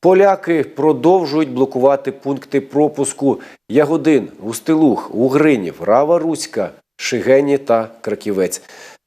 Поляки продовжують блокувати пункти пропуску Ягодин, Устилух, Угринів, Рава Руська, Шигені та Краківець.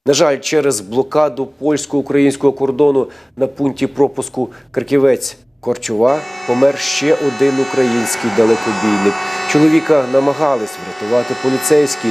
На жаль, через блокаду польсько-українського кордону на пункті пропуску Краківець Корчова помер ще один український далекобійник. Чоловіка намагались врятувати поліцейські.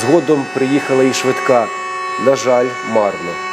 Згодом приїхала і швидка. На жаль, марно.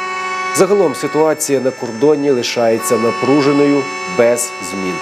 Загалом ситуація на кордоні лишається напруженою без змін.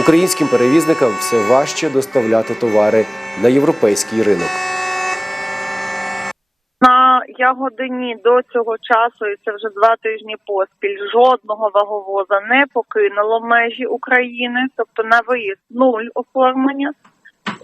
Українським перевізникам все важче доставляти товари на європейський ринок. На ягодині до цього часу, і це вже два тижні поспіль, жодного ваговоза не покинуло межі України, тобто на виїзд нуль оформлення.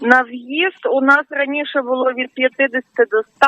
На в'їзд у нас раніше було від 50 до 100,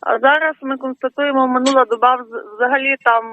а зараз ми констатуємо, минула доба взагалі там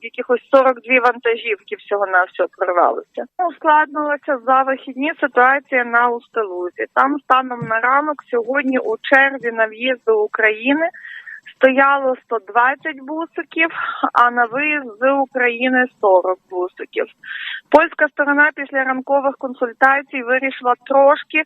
якихось 42 вантажівки всього на все прорвалося. Ускладнилася за вихідні ситуація на Устилузі. Там станом на ранок сьогодні у черзі на в'їзд до України стояло 120 бусиків, а на виїзд з України 40 бусиків. Польська сторона після ранкових консультацій вирішила трошки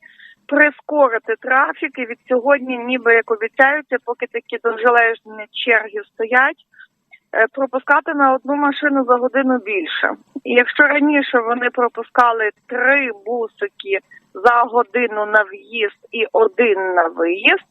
прискорити трафік, і від сьогодні, ніби як обіцяються, поки такі довжелезні черги стоять. е, Пропускати на одну машину за годину більше. І якщо раніше вони пропускали три бусики за годину на в'їзд і один на виїзд,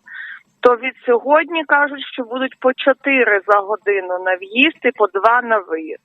то від сьогодні кажуть, що будуть по чотири за годину на в'їзд і по два на виїзд.